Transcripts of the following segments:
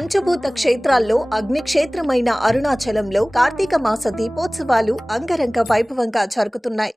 పంచభూత క్షేత్రాల్లో అగ్నిక్షేత్రమైన అరుణాచలంలో కార్తీక మాస దీపోత్సవాలు అంగరంగ వైభవంగా జరుగుతున్నాయి.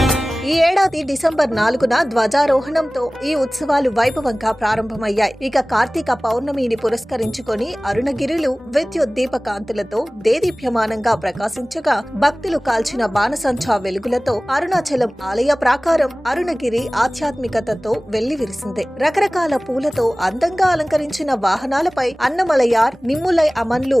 ఏడాది డిసెంబర్ నాలుగున ధ్వజారోహణంతో ఈ ఉత్సవాలు వైభవంగా ప్రారంభమయ్యాయి. ఇక కార్తీక పౌర్ణమిని పురస్కరించుకొని అరుణగిరులు విద్యుత్ దీపకాంతులతో దేదీప్యమానంగా ప్రకాశించగా భక్తులు కాల్చిన బాణసంచా వెలుగులతో అరుణాచలం ఆలయ ప్రాకారం అరుణగిరి ఆధ్యాత్మికతతో వెల్లివిరిసింది. రకరకాల పూలతో అందంగా అలంకరించిన వాహనాలపై అన్నమలయార్ నిమ్ములై అమన్లు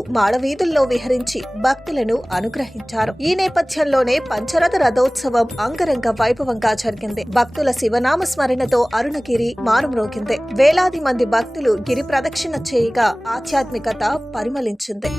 మాడవీధుల్లో విహరించి భక్తులను అనుగ్రహించారు. ఈ నేపథ్యంలోనే పంచరథ రథోత్సవం అంగరంగ వైభవం వైభవంగా జరిగింది. భక్తుల శివనామ స్మరణతో అరుణగిరి మారుమ్రోగింది. వేలాది మంది భక్తులు గిరి ప్రదక్షిణ చేయగా ఆధ్యాత్మికత పరిమళించింది.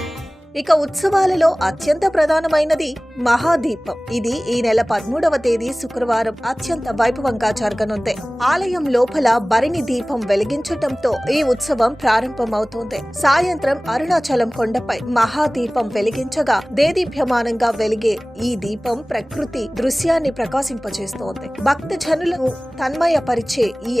ఇక ఉత్సవాలలో అత్యంత ప్రధానమైనది మహాదీపం. ఇది ఈ నెల పదమూడవ తేదీ శుక్రవారం అత్యంత వైభవంగా జరగనుంది. ఆలయం లోపల భరిణి దీపం వెలిగించటంతో ఈ ఉత్సవం ప్రారంభమవుతోంది. సాయంత్రం అరుణాచలం కొండపై మహాదీపం వెలిగించగా దేదీప్యమానంగా వెలిగే ఈ దీపం ప్రకృతి దృశ్యాన్ని ప్రకాశింపజేస్తోంది. భక్త జనులను తన్మయపరిచే ఈ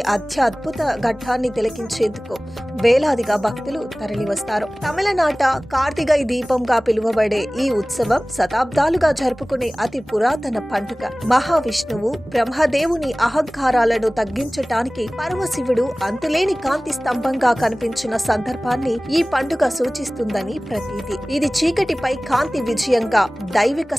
అత్యద్భుత ఘట్టాన్ని తిలకించేందుకు వేలాదిగా భక్తులు తరలివస్తారు. తమిళనాట కార్తిగై దీపంగా పిలువబడే ఈ ఉత్సవం శతాబ్దాలుగా జరుపుకునే అతి పురాతన పండుగ. మహావిష్ణువు బ్రహ్మదేవుని అహంకారాలను తగ్గించటానికి పరమశివుడు అంతులేని కాంతి స్తంభంగా కనిపించిన సందర్భాన్ని ఈ పండుగ సూచిస్తుందని ప్రతీతి. ఇది చీకటిపై కాంతి విజయంగా దైవిక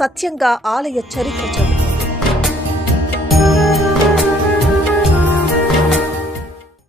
సత్యంగా ఆలయ చరిత్ర చెబుతుంది.